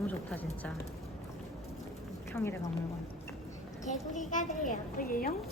너무 좋다 진짜. 평일에 박물관. 개구리가 들려 불렁뿅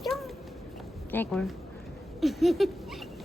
깨굴.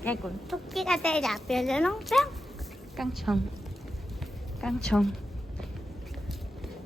깨굴. 토끼가 들려 불렁뿅 깡총. 깡총.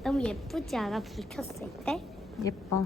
너무 예쁘지 않아 불 켰을 때? 예뻐.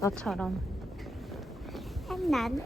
너처럼. 나는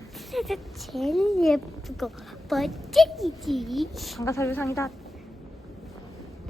제일 예쁘고 멋쟁이지 방가사유상이다.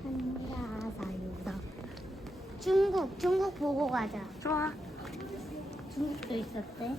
한가사유상 중국 중국 보고 가자. 좋아. 중국도 있었대.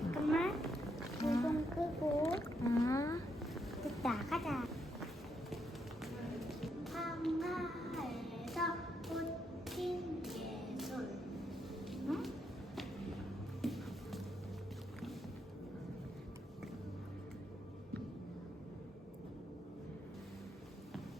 잠깐만 물좀 끄고 응. 나가자 한가에서 꽃핀 예술 응?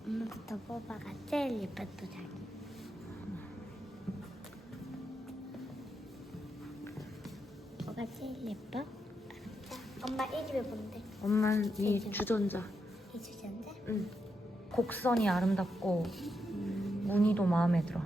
엄마부터 뽑아가 제일 예뻤어 자기 뭐가 제일 예뻐? 자, 엄마 1위 뭔데? 엄마는 이 주전자. 이 주제인데? 응. 곡선이 아름답고 무늬도 마음에 들어.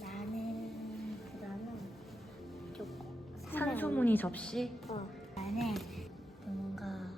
나는 그거는 조금 산수무늬 접시. 어, 나는 뭔가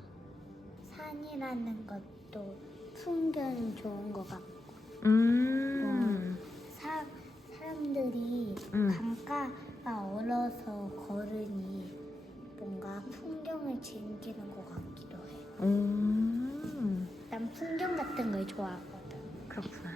산이라는 것도 풍경이 좋은 것 같고 음. 사, 사람들이 음. 강가가 얼어서 걸으니 뭔가 풍경을 즐기는 것 같기도 해. 음. 난 풍경 같은 걸 좋아하거든. 그렇구나.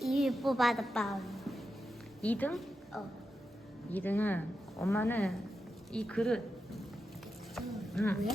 이 뽑아다 빠. 2등? 어. 2등은 엄마는 이 그릇 응. 왜?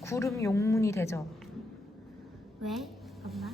구름 용무늬 대접. 왜? 엄마?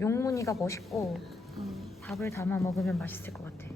용무늬가 멋있고 응. 밥을 담아 먹으면 맛있을 것 같아.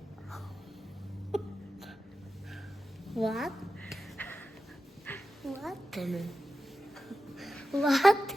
What? What? 너는? What?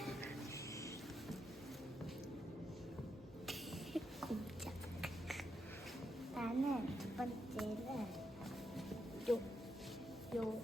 나는 두 번째는 요, 요,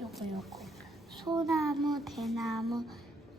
요거 요거. 소나무, 대나무,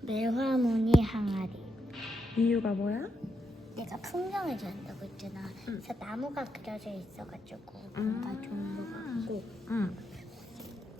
매화무늬 항아리. 이유가 뭐야? 내가 풍경을 좋아한다고 했잖아. 그래서 나무가 그려져 있어가지고 뭔가 음. 좋은 것 같고 응.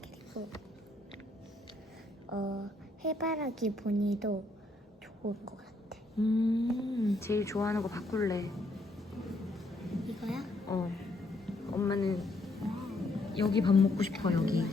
그리고 어 해바라기 무늬도 좋은 것 같아. 음. 제일 좋아하는 거 바꿀래. 이거야? 어. 엄마는 여기 밥 먹고 싶어 여기.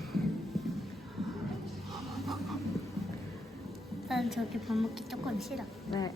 저기 밥 먹기 조금 싫어. 왜?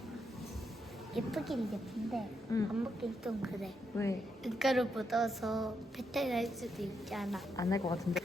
예쁘긴 예쁜데 응. 밥 먹기 좀 그래. 왜? 밀가루 묻어서 배탈 날 수도 있잖아. 안날것 같은데.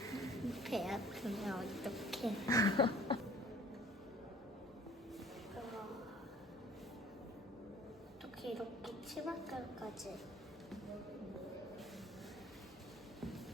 배 아프면 어떡해. 어떻게 이렇게 치맛깔까지.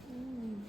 음.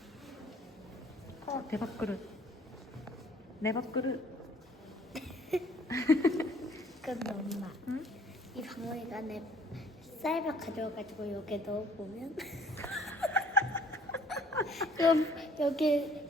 어, 내 밥그릇. 내 밥그릇. 근데 엄마, 응? 이 방울이간에 쌀밥 가져와가지고 여기에 넣어보면 그럼 여기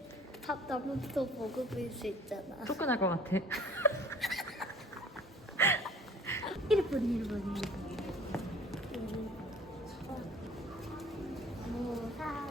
밥 남으면서 먹어볼 수 있잖아. 쫓겨날 것 같아. 1분, 1분, 1분. 무사,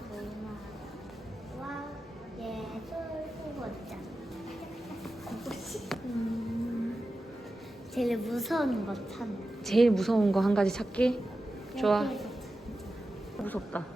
문화와 예술 후보자. 음. 제일 무서운 거 참. 제일 무서운 거 한 가지 찾기? 좋아. 여기에서, 무섭다.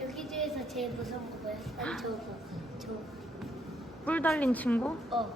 여기 중에서 제일 무서운 거 뭐야? 난 저거. 저. 뿔 달린 친구? 어.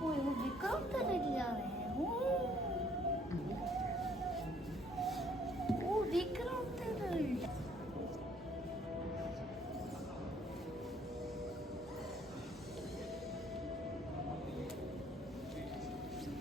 어, 이거 미끄럼틀이잖아요.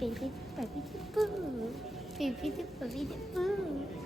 baby, baby, boo, baby, baby, boo.